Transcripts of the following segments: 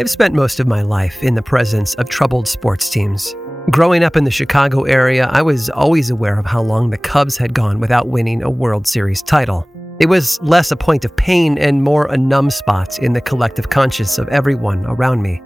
I've spent most of my life in the presence of troubled sports teams. Growing up in the Chicago area, I was always aware of how long the Cubs had gone without winning a World Series title. It was less a point of pain and more a numb spot in the collective conscience of everyone around me.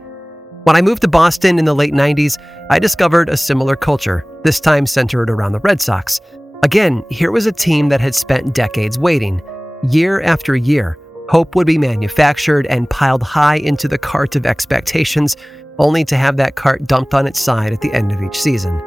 When I moved to Boston in the late 90s, I discovered a similar culture, this time centered around the Red Sox. Again, here was a team that had spent decades waiting. Year after year, Hope would be manufactured and piled high into the cart of expectations, only to have that cart dumped on its side at the end of each season.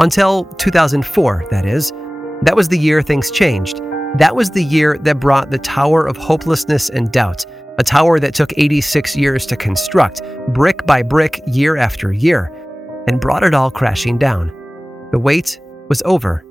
Until 2004, that is. That was the year things changed. That was the year that brought the Tower of Hopelessness and Doubt, a tower that took 86 years to construct, brick by brick, year after year, and brought it all crashing down. The wait was over.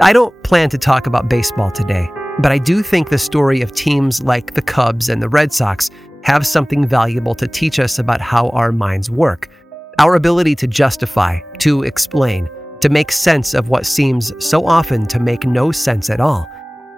I don't plan to talk about baseball today. But I do think the story of teams like the Cubs and the Red Sox have something valuable to teach us about how our minds work. Our ability to justify, to explain, to make sense of what seems so often to make no sense at all.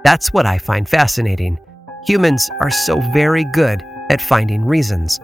That's what I find fascinating. Humans are so very good at finding reasons.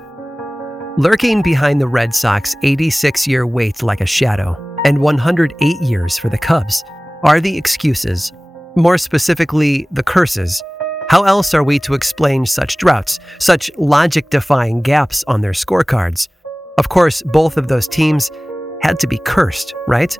Lurking behind the Red Sox 86 year wait like a shadow, and 108 years for the Cubs, are the excuses more specifically, the curses. How else are we to explain such droughts, such logic defying gaps on their scorecards? Of course, both of those teams had to be cursed, right?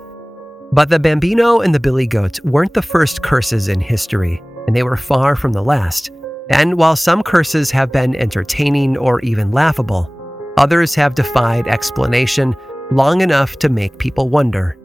But the Bambino and the Billy Goat weren't the first curses in history, and they were far from the last. And while some curses have been entertaining or even laughable, others have defied explanation long enough to make people wonder.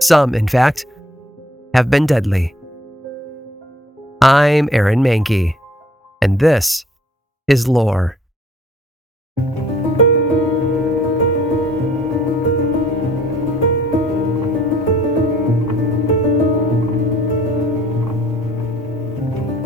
Some, in fact, have been deadly. I'm Aaron Mahnke, and this is Lore.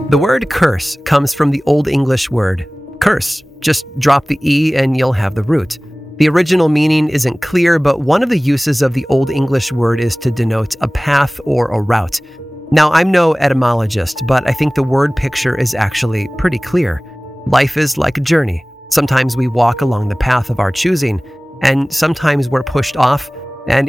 The word curse comes from the Old English word curse. Just drop the E and you'll have the root. The original meaning isn't clear, but one of the uses of the Old English word is to denote a path or a route. Now, I'm no etymologist, but I think the word picture is actually pretty clear. Life is like a journey. Sometimes we walk along the path of our choosing, and sometimes we're pushed off and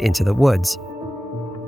into the woods.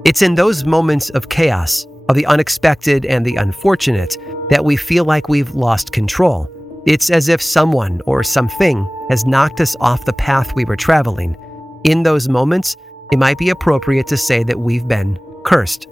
It's in those moments of chaos, of the unexpected and the unfortunate, that we feel like we've lost control. It's as if someone or something has knocked us off the path we were traveling. In those moments, it might be appropriate to say that we've been cursed.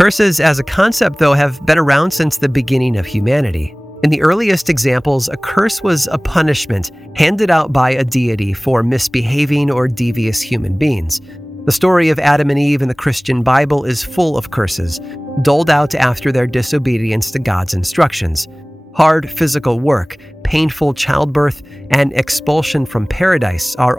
Curses as a concept, though, have been around since the beginning of humanity. In the earliest examples, a curse was a punishment handed out by a deity for misbehaving or devious human beings. The story of Adam and Eve in the Christian Bible is full of curses, doled out after their disobedience to God's instructions. Hard physical work, painful childbirth, and expulsion from paradise are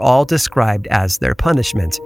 all described as their punishment.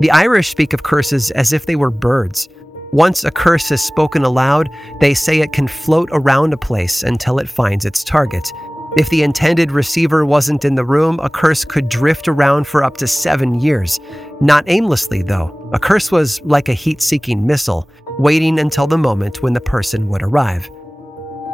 The Irish speak of curses as if they were birds. Once a curse is spoken aloud, they say it can float around a place until it finds its target. If the intended receiver wasn't in the room, a curse could drift around for up to seven years. Not aimlessly, though. A curse was like a heat seeking missile, waiting until the moment when the person would arrive.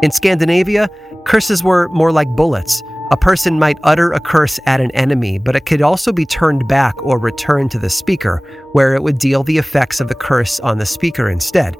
In Scandinavia, curses were more like bullets. A person might utter a curse at an enemy, but it could also be turned back or returned to the speaker, where it would deal the effects of the curse on the speaker instead.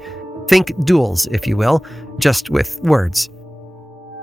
Think duels, if you will, just with words.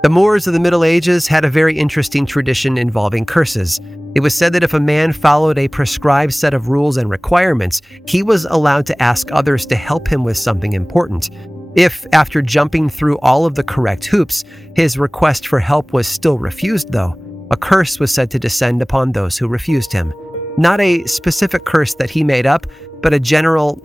The Moors of the Middle Ages had a very interesting tradition involving curses. It was said that if a man followed a prescribed set of rules and requirements, he was allowed to ask others to help him with something important. If, after jumping through all of the correct hoops, his request for help was still refused, though, a curse was said to descend upon those who refused him. Not a specific curse that he made up, but a general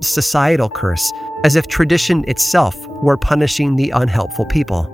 societal curse, as if tradition itself were punishing the unhelpful people.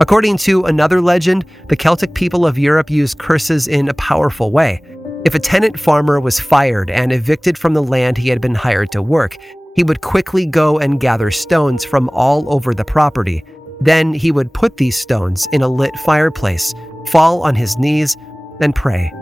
According to another legend, the Celtic people of Europe used curses in a powerful way. If a tenant farmer was fired and evicted from the land he had been hired to work, he would quickly go and gather stones from all over the property. Then he would put these stones in a lit fireplace, fall on his knees, and pray.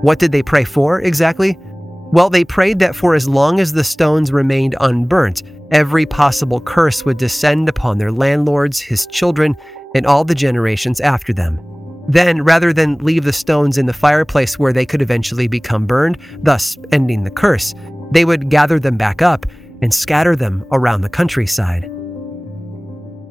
What did they pray for exactly? Well, they prayed that for as long as the stones remained unburnt, every possible curse would descend upon their landlords, his children, and all the generations after them. Then, rather than leave the stones in the fireplace where they could eventually become burned, thus ending the curse, they would gather them back up and scatter them around the countryside.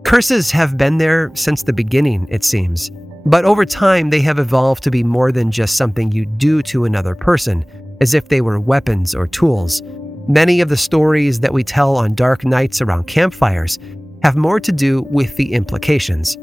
Curses have been there since the beginning, it seems, but over time they have evolved to be more than just something you do to another person, as if they were weapons or tools. Many of the stories that we tell on dark nights around campfires have more to do with the implications.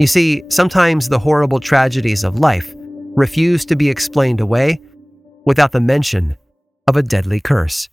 You see, sometimes the horrible tragedies of life refuse to be explained away without the mention of a deadly curse.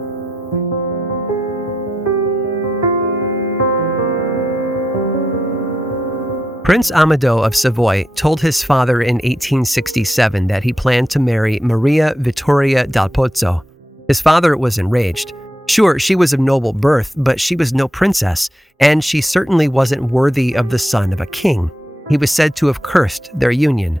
Prince Amedeo of Savoy told his father in 1867 that he planned to marry Maria Vittoria dal Pozzo. His father was enraged. Sure, she was of noble birth, but she was no princess, and she certainly wasn't worthy of the son of a king. He was said to have cursed their union.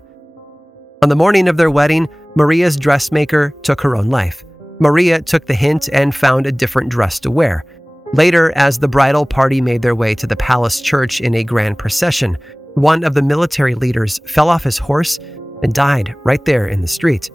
On the morning of their wedding, Maria's dressmaker took her own life. Maria took the hint and found a different dress to wear. Later, as the bridal party made their way to the palace church in a grand procession, one of the military leaders fell off his horse and died right there in the street.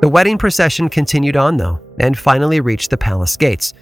The wedding procession continued on, though, and finally reached the palace gates,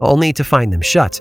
only to find them shut.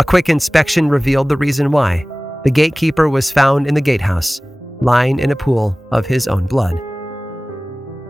A quick inspection revealed the reason why. The gatekeeper was found in the gatehouse, lying in a pool of his own blood.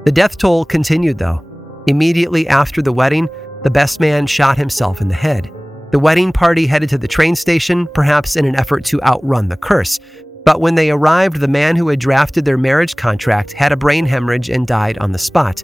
The death toll continued, though. Immediately after the wedding, the best man shot himself in the head. The wedding party headed to the train station, perhaps in an effort to outrun the curse. But when they arrived, the man who had drafted their marriage contract had a brain hemorrhage and died on the spot.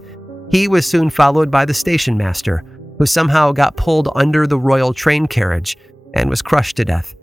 He was soon followed by the station master, who somehow got pulled under the royal train carriage and was crushed to death.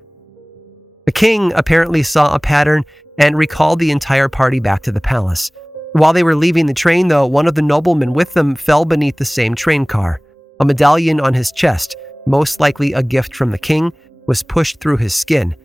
The king apparently saw a pattern and recalled the entire party back to the palace. While they were leaving the train, though, one of the noblemen with them fell beneath the same train car. A medallion on his chest, most likely a gift from the king, was pushed through his skin,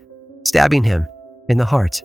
stabbing him in the heart.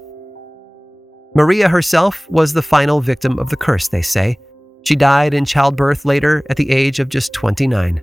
Maria herself was the final victim of the curse, they say. She died in childbirth later at the age of just 29.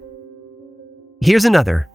Here's another.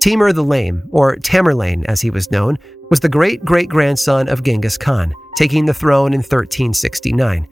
Timur the Lame, or Tamerlane as he was known, was the great great grandson of Genghis Khan, taking the throne in 1369.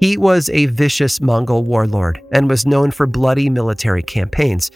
He was a vicious Mongol warlord and was known for bloody military campaigns.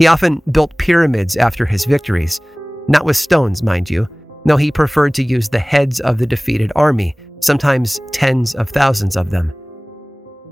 He often built pyramids after his victories, not with stones, mind you. No, he preferred to use the heads of the defeated army, sometimes tens of thousands of them.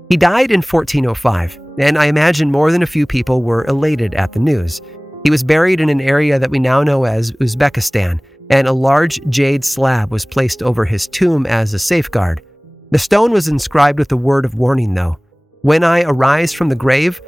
He died in 1405, and I imagine more than a few people were elated at the news. He was buried in an area that we now know as Uzbekistan, and a large jade slab was placed over his tomb as a safeguard. The stone was inscribed with a word of warning, though When I arise from the grave,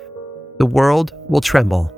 the world will tremble.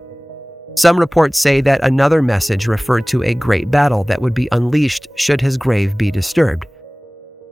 Some reports say that another message referred to a great battle that would be unleashed should his grave be disturbed.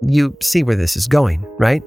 You see where this is going, right?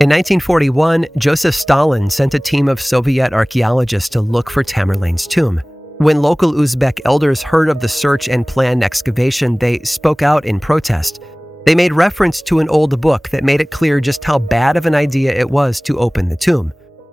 In 1941, Joseph Stalin sent a team of Soviet archaeologists to look for Tamerlane's tomb. When local Uzbek elders heard of the search and planned excavation, they spoke out in protest. They made reference to an old book that made it clear just how bad of an idea it was to open the tomb.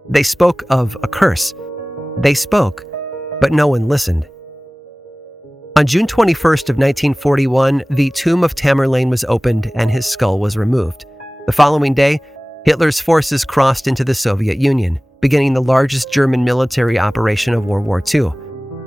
They spoke of a curse. They spoke, but no one listened. On June 21st of 1941, the tomb of Tamerlane was opened and his skull was removed. The following day, Hitler's forces crossed into the Soviet Union, beginning the largest German military operation of World War II.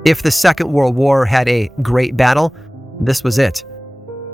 If the Second World War had a great battle, this was it.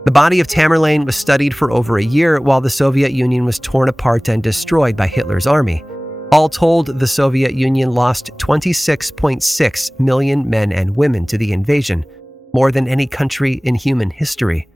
The body of Tamerlane was studied for over a year while the Soviet Union was torn apart and destroyed by Hitler's army. All told, the Soviet Union lost 26.6 million men and women to the invasion, more than any country in human history.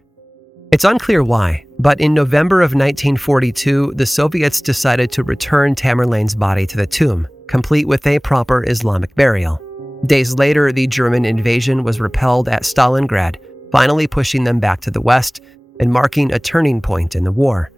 It's unclear why, but in November of 1942, the Soviets decided to return Tamerlane's body to the tomb, complete with a proper Islamic burial. Days later, the German invasion was repelled at Stalingrad, finally pushing them back to the west and marking a turning point in the war.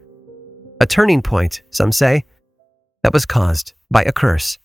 A turning point, some say, that was caused by a curse.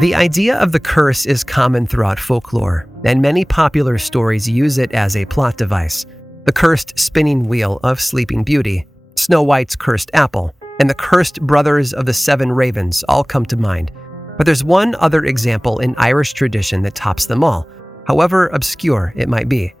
The idea of the curse is common throughout folklore, and many popular stories use it as a plot device. the cursed spinning wheel of Sleeping Beauty, Snow White's cursed apple, and the cursed brothers of the seven ravens all come to mind. But there's one other example in Irish tradition that tops them all, however obscure it might be.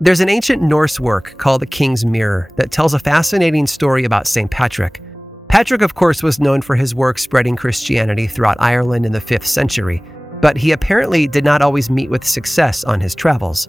There's an ancient Norse work called The King's Mirror that tells a fascinating story about St. Patrick. Patrick, of course, was known for his work spreading Christianity throughout Ireland in the 5th century, but he apparently did not always meet with success on his travels.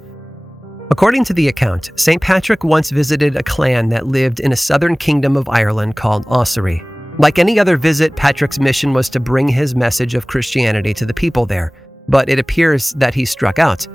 According to the account, St. Patrick once visited a clan that lived in a southern kingdom of Ireland called Ossory. Like any other visit, Patrick's mission was to bring his message of Christianity to the people there, but it appears that he struck out.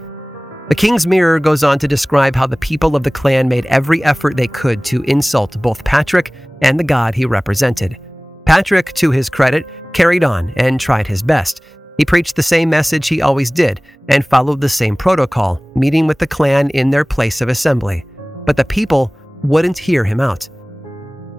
The King's Mirror goes on to describe how the people of the clan made every effort they could to insult both Patrick and the god he represented. Patrick, to his credit, carried on and tried his best, he preached the same message he always did and followed the same protocol, meeting with the clan in their place of assembly. But the people wouldn't hear him out.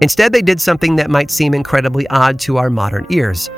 Instead, they did something that might seem incredibly odd to our modern ears.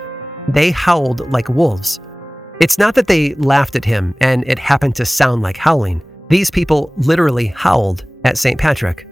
They howled like wolves. It's not that they laughed at him and it happened to sound like howling. These people literally howled at St. Patrick.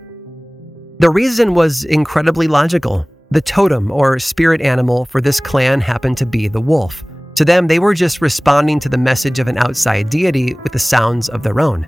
The reason was incredibly logical. The totem or spirit animal for this clan happened to be the wolf. To them, they were just responding to the message of an outside deity with the sounds of their own.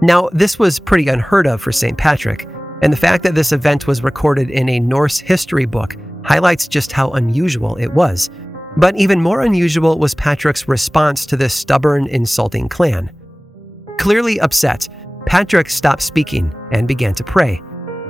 Now, this was pretty unheard of for St. Patrick, and the fact that this event was recorded in a Norse history book highlights just how unusual it was. But even more unusual was Patrick's response to this stubborn, insulting clan. Clearly upset, Patrick stopped speaking and began to pray.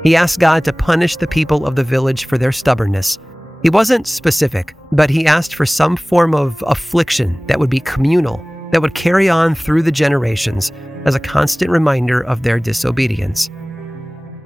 He asked God to punish the people of the village for their stubbornness he wasn't specific, but he asked for some form of affliction that would be communal, that would carry on through the generations as a constant reminder of their disobedience.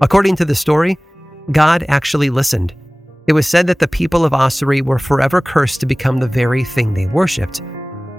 According to the story, God actually listened. It was said that the people of Ossory were forever cursed to become the very thing they worshipped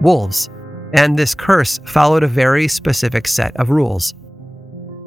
wolves, and this curse followed a very specific set of rules.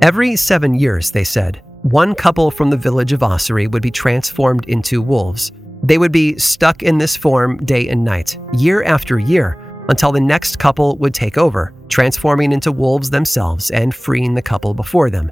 Every seven years, they said, one couple from the village of Ossory would be transformed into wolves. They would be stuck in this form day and night, year after year, until the next couple would take over, transforming into wolves themselves and freeing the couple before them.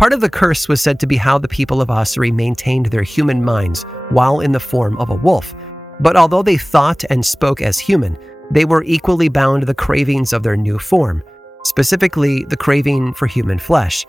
Part of the curse was said to be how the people of Ossory maintained their human minds while in the form of a wolf. But although they thought and spoke as human, they were equally bound to the cravings of their new form, specifically the craving for human flesh.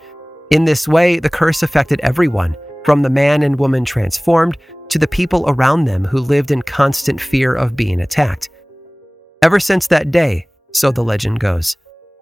In this way, the curse affected everyone, from the man and woman transformed to the people around them who lived in constant fear of being attacked. Ever since that day, so the legend goes,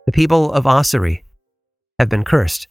the people of Ossory have been cursed.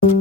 There's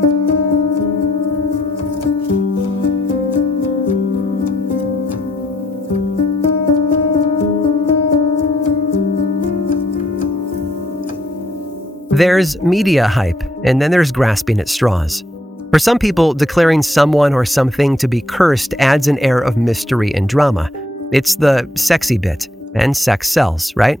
media hype, and then there's grasping at straws. For some people, declaring someone or something to be cursed adds an air of mystery and drama. It's the sexy bit, and sex sells, right?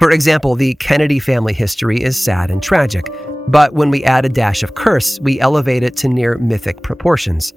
For example, the Kennedy family history is sad and tragic, but when we add a dash of curse, we elevate it to near mythic proportions.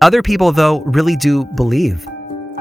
Other people, though, really do believe.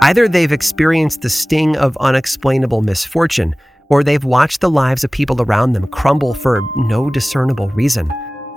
Either they've experienced the sting of unexplainable misfortune, or they've watched the lives of people around them crumble for no discernible reason.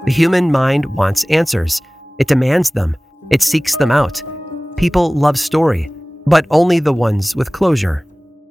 The human mind wants answers, it demands them, it seeks them out. People love story, but only the ones with closure.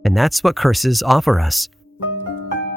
And that's what curses offer us.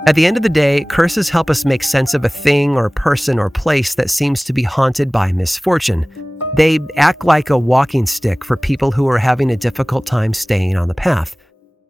At the end of the day, curses help us make sense of a thing or person or place that seems to be haunted by misfortune. They act like a walking stick for people who are having a difficult time staying on the path.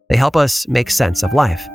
They help us make sense of life.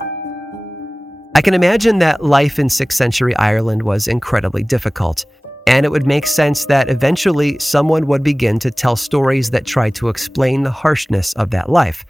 I can imagine that life in 6th century Ireland was incredibly difficult, and it would make sense that eventually someone would begin to tell stories that tried to explain the harshness of that life.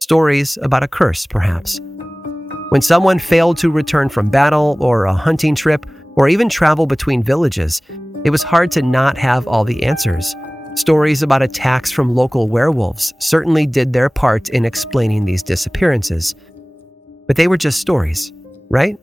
Stories about a curse, perhaps. When someone failed to return from battle or a hunting trip or even travel between villages, it was hard to not have all the answers. Stories about attacks from local werewolves certainly did their part in explaining these disappearances. But they were just stories right?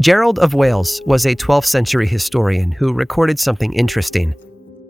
Gerald of Wales was a 12th century historian who recorded something interesting.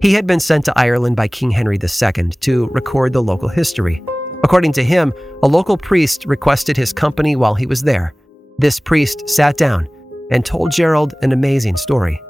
He had been sent to Ireland by King Henry II to record the local history. According to him, a local priest requested his company while he was there. This priest sat down, and told Gerald an amazing story.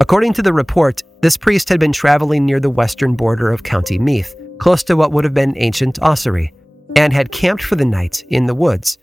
According to the report, this priest had been traveling near the western border of County Meath, close to what would have been ancient Ossory, and had camped for the night in the woods.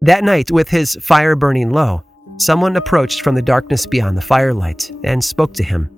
That night, with his fire burning low, someone approached from the darkness beyond the firelight and spoke to him.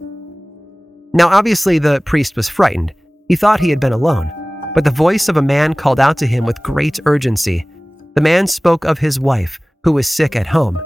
Now, obviously, the priest was frightened. He thought he had been alone, but the voice of a man called out to him with great urgency. The man spoke of his wife, who was sick at home.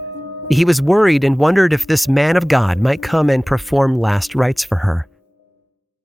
He was worried and wondered if this man of God might come and perform last rites for her.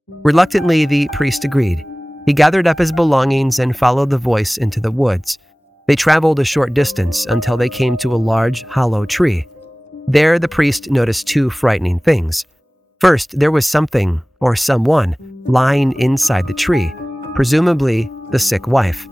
Reluctantly, the priest agreed. He gathered up his belongings and followed the voice into the woods. They traveled a short distance until they came to a large, hollow tree. There, the priest noticed two frightening things. First, there was something, or someone, lying inside the tree, presumably the sick wife.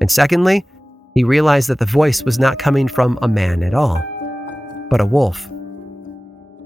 And secondly, he realized that the voice was not coming from a man at all, but a wolf.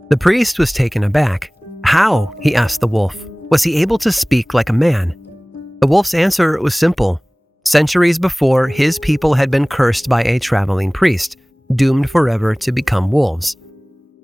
The priest was taken aback. How, he asked the wolf, was he able to speak like a man? The wolf's answer was simple Centuries before, his people had been cursed by a traveling priest, doomed forever to become wolves.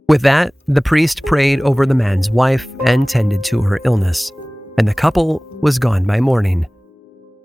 With that, the priest prayed over the man's wife and tended to her illness, and the couple was gone by morning,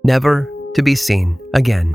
never to be seen again.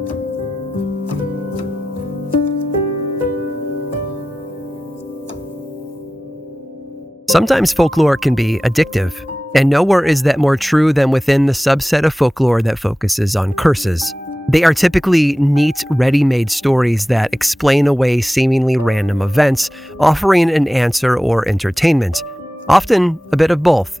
Sometimes folklore can be addictive, and nowhere is that more true than within the subset of folklore that focuses on curses. They are typically neat, ready made stories that explain away seemingly random events, offering an answer or entertainment, often a bit of both.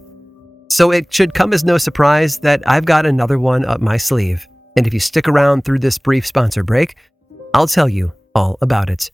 So it should come as no surprise that I've got another one up my sleeve. And if you stick around through this brief sponsor break, I'll tell you all about it.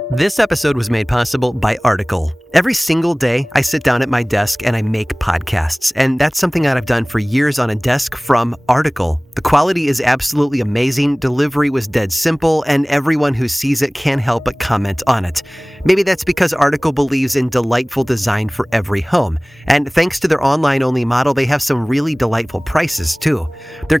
This episode was made possible by Article. Every single day, I sit down at my desk and I make podcasts, and that's something that I've done for years on a desk from Article. The quality is absolutely amazing, delivery was dead simple, and everyone who sees it can't help but comment on it. Maybe that's because Article believes in delightful design for every home, and thanks to their online only model, they have some really delightful prices too. Their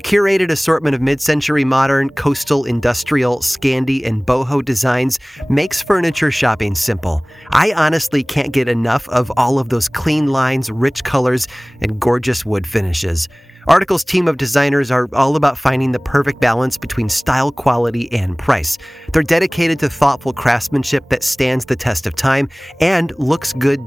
curated assortment of mid century modern, coastal, industrial, Scandi, and boho designs makes furniture shopping simple. I honestly can't can't get enough of all of those clean lines, rich colors, and gorgeous wood finishes. Article's team of designers are all about finding the perfect balance between style, quality, and price. They're dedicated to thoughtful craftsmanship that stands the test of time and looks good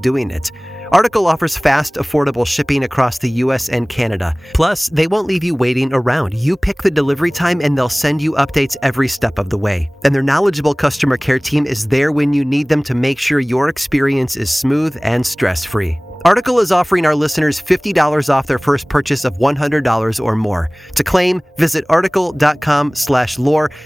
doing it. Article offers fast, affordable shipping across the US and Canada. Plus, they won't leave you waiting around. You pick the delivery time and they'll send you updates every step of the way. And their knowledgeable customer care team is there when you need them to make sure your experience is smooth and stress free. Article is offering our listeners $50 off their first purchase of $100 or more. To claim, visit article.com slash lore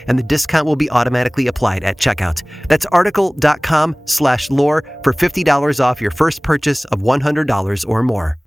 and the discount will be automatically applied at checkout. That's article.com slash lore for $50 off your first purchase of $100 or more.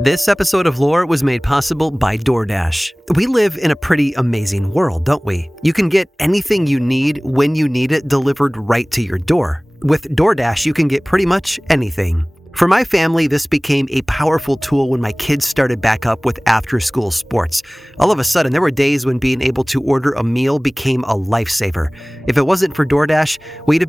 This episode of Lore was made possible by DoorDash. We live in a pretty amazing world, don't we? You can get anything you need when you need it delivered right to your door. With DoorDash, you can get pretty much anything. For my family, this became a powerful tool when my kids started back up with after school sports. All of a sudden, there were days when being able to order a meal became a lifesaver. If it wasn't for DoorDash, we'd have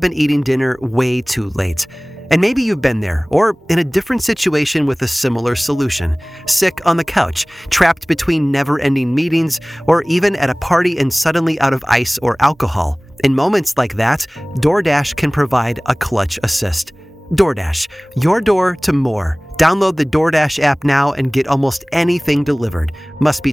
been eating dinner way too late. And maybe you've been there, or in a different situation with a similar solution. Sick on the couch, trapped between never ending meetings, or even at a party and suddenly out of ice or alcohol. In moments like that, DoorDash can provide a clutch assist. DoorDash, your door to more. Download the DoorDash app now and get almost anything delivered. Must be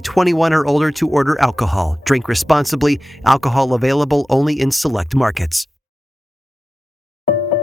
21 or older to order alcohol. Drink responsibly. Alcohol available only in select markets.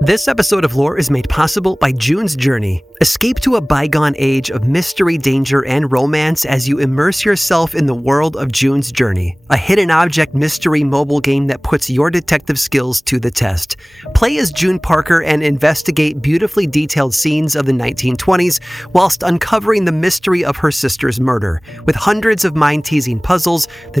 This episode of Lore is made possible by June's Journey. Escape to a bygone age of mystery, danger, and romance as you immerse yourself in the world of June's Journey, a hidden object mystery mobile game that puts your detective skills to the test. Play as June Parker and investigate beautifully detailed scenes of the 1920s whilst uncovering the mystery of her sister's murder. With hundreds of mind teasing puzzles, the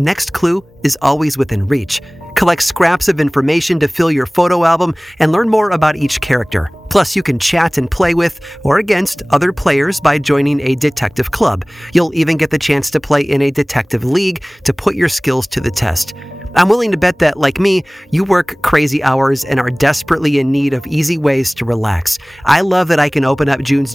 next clue is always within reach. collect scraps of information to fill your photo album, and learn more about each character. Plus, you can chat and play with or against other players by joining a detective club. You'll even get the chance to play in a detective league to put your skills to the test. I'm willing to bet that, like me, you work crazy hours and are desperately in need of easy ways to relax. I love that I can open up June's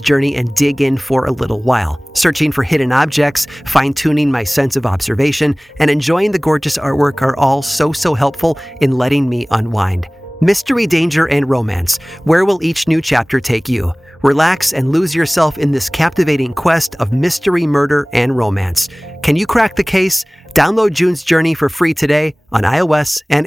Journey and dig in for a little while, searching for hidden objects, fine tuning my sense of observation, and enjoying the gorgeous artwork are all so, so helpful in letting me unwind. Mystery, danger, and romance. Where will each new chapter take you? Relax and lose yourself in this captivating quest of mystery, murder, and romance. Can you crack the case? Download June's Journey for free today on iOS and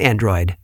Android.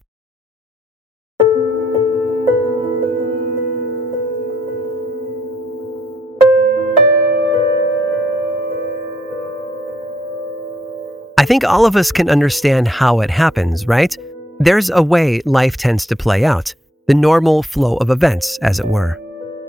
I think all of us can understand how it happens, right? There's a way life tends to play out, the normal flow of events, as it were.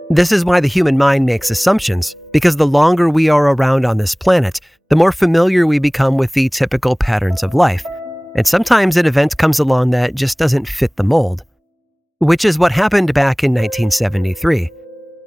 This is why the human mind makes assumptions, because the longer we are around on this planet, the more familiar we become with the typical patterns of life. And sometimes an event comes along that just doesn't fit the mold. Which is what happened back in 1973.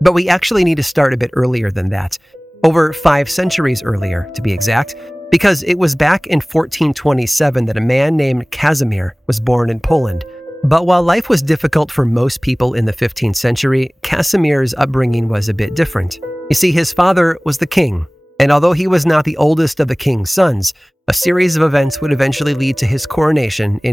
But we actually need to start a bit earlier than that, over five centuries earlier, to be exact, because it was back in 1427 that a man named Casimir was born in Poland but while life was difficult for most people in the 15th century, Casimir's upbringing was a bit different. You see, his father was the king, and although he was not the oldest of the king's sons, a series of events would eventually lead to his coronation in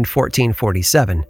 1447.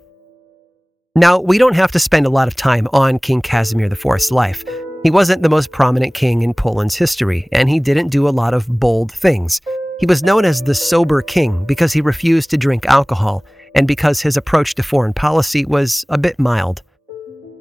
Now, we don't have to spend a lot of time on King Casimir IV's life. He wasn't the most prominent king in Poland's history, and he didn't do a lot of bold things. He was known as the sober king because he refused to drink alcohol and because his approach to foreign policy was a bit mild.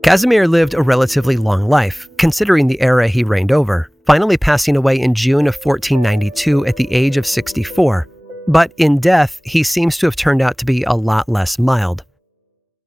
Casimir lived a relatively long life, considering the era he reigned over, finally passing away in June of 1492 at the age of 64. But in death, he seems to have turned out to be a lot less mild.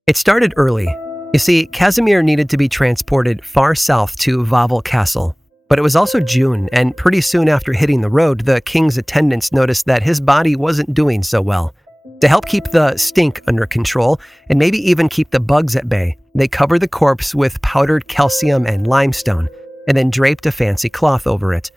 It started early. You see, Casimir needed to be transported far south to Wawel Castle, but it was also June, and pretty soon after hitting the road, the king's attendants noticed that his body wasn't doing so well. To help keep the stink under control, and maybe even keep the bugs at bay, they covered the corpse with powdered calcium and limestone, and then draped a fancy cloth over it.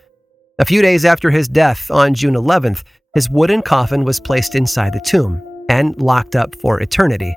A few days after his death, on June 11th, his wooden coffin was placed inside the tomb and locked up for eternity.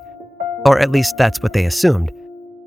Or at least that's what they assumed.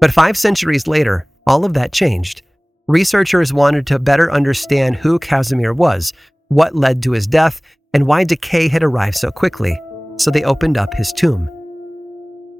But five centuries later, all of that changed. Researchers wanted to better understand who Casimir was, what led to his death, and why decay had arrived so quickly so they opened up his tomb.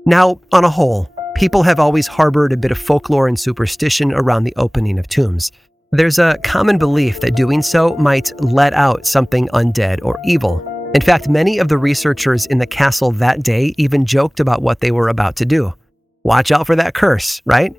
Now, on a whole, people have always harbored a bit of folklore and superstition around the opening of tombs. There's a common belief that doing so might let out something undead or evil. In fact, many of the researchers in the castle that day even joked about what they were about to do. Watch out for that curse, right?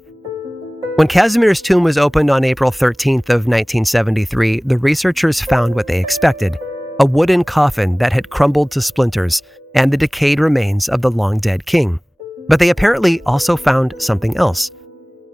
When Casimir's tomb was opened on April 13th of 1973, the researchers found what they expected a wooden coffin that had crumbled to splinters, and the decayed remains of the long dead king. But they apparently also found something else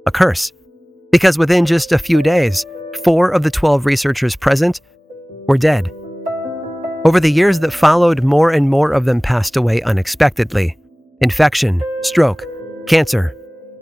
a curse. Because within just a few days, four of the 12 researchers present were dead. Over the years that followed, more and more of them passed away unexpectedly infection, stroke, cancer.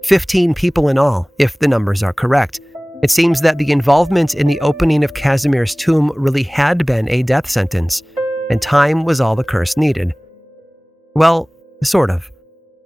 15 people in all, if the numbers are correct. It seems that the involvement in the opening of Casimir's tomb really had been a death sentence, and time was all the curse needed. Well, sort of.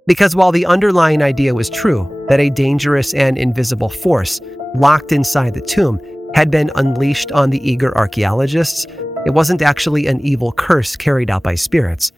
Because while the underlying idea was true, that a dangerous and invisible force locked inside the tomb had been unleashed on the eager archaeologists, it wasn't actually an evil curse carried out by spirits.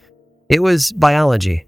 It was biology.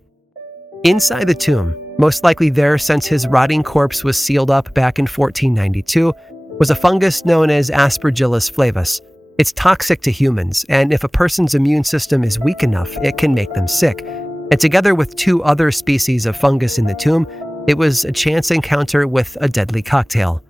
Inside the tomb, most likely there since his rotting corpse was sealed up back in 1492, was a fungus known as Aspergillus flavus. It's toxic to humans, and if a person's immune system is weak enough, it can make them sick. And together with two other species of fungus in the tomb, it was a chance encounter with a deadly cocktail.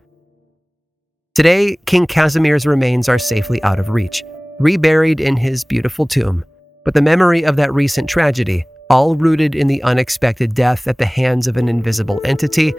Today, King Casimir's remains are safely out of reach, reburied in his beautiful tomb. But the memory of that recent tragedy, all rooted in the unexpected death at the hands of an invisible entity,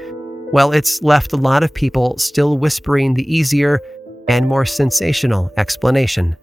well, it's left a lot of people still whispering the easier and more sensational explanation.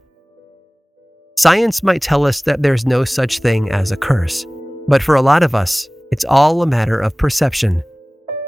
Science might tell us that there's no such thing as a curse. But for a lot of us, it's all a matter of perception.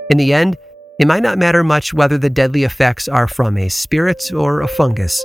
In the end, it might not matter much whether the deadly effects are from a spirit or a fungus.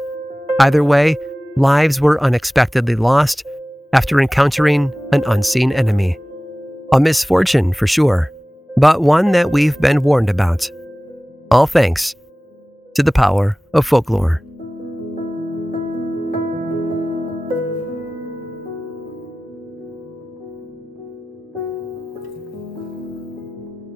Either way, lives were unexpectedly lost after encountering an unseen enemy. A misfortune for sure, but one that we've been warned about. All thanks to the power of folklore.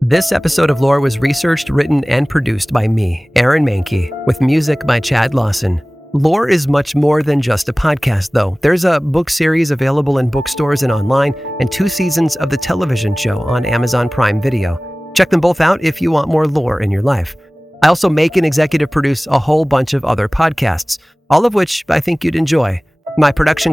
This episode of Lore was researched, written, and produced by me, Aaron Mahnke, with music by Chad Lawson. Lore is much more than just a podcast, though. There's a book series available in bookstores and online, and two seasons of the television show on Amazon Prime Video. Check them both out if you want more lore in your life. I also make and executive produce a whole bunch of other podcasts, all of which I think you'd enjoy. My production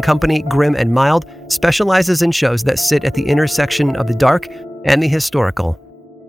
company, Grim and Mild, specializes in shows that sit at the intersection of the dark and the historical.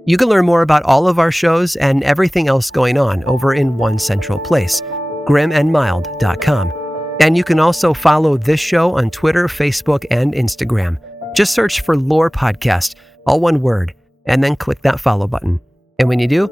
You can learn more about all of our shows and everything else going on over in one central place, grimandmild.com. And you can also follow this show on Twitter, Facebook, and Instagram. Just search for Lore Podcast, all one word, and then click that follow button. And when you do,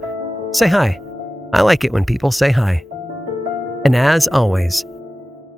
say hi. I like it when people say hi. And as always,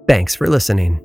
thanks for listening.